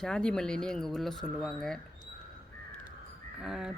ஜாதி மல்லின்னு எங்கள் ஊரில் சொல்லுவாங்க.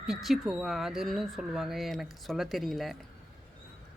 பிச்சி பூவா அதுன்னு சொல்லுவாங்க. எனக்கு சொல்ல தெரியல.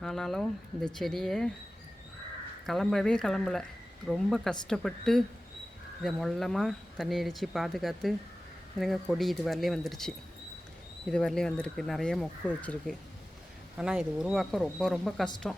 ஆனாலும் இந்த செடியை கிளம்பவே கிளம்பல. ரொம்ப கஷ்டப்பட்டு இதை மொல்லமாக தண்ணி அடித்து பாதுகாத்து எனக்கு கொடி இது வரலையும் வந்துருச்சு. இது வரலையும் வந்திருக்கு. நிறைய மொக்கு வச்சுருக்கு. ஆனால் இது உருவாக்க ரொம்ப ரொம்ப கஷ்டம்.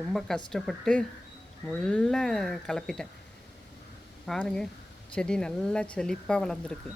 ரொம்ப கஷ்டப்பட்டு முள்ள கலப்பிட்டேன் பாருங்கள் செடி நல்லா செழிப்பாக வளர்ந்துருக்கு.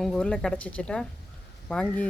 உங்கள் ஊரில் கிடச்சிச்சிட்டா வாங்கி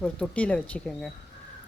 ஒரு தொட்டியில் வச்சுக்கோங்க.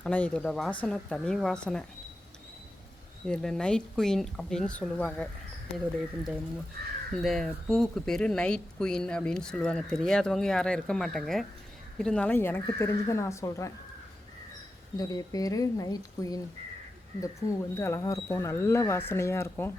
ஆனால் இதோட வாசனை தனி வாசனை. இதில் நைட் குயின் அப்படின்னு சொல்லுவாங்க. இதோட இந்த இந்த பூவுக்கு பேர் நைட் குயின் அப்படின்னு சொல்லுவாங்க. தெரியாதவங்க யாரும் இருக்க மாட்டாங்க. இருந்தாலும் எனக்கு தெரிஞ்சதை நான் சொல்கிறேன் இதோடைய பேர் நைட் குயின் இந்த பூ வந்து அழகாக இருக்கும். நல்ல வாசனையாக இருக்கும்.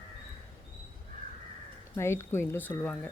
நைட் குயின்னு சொல்லுவாங்க.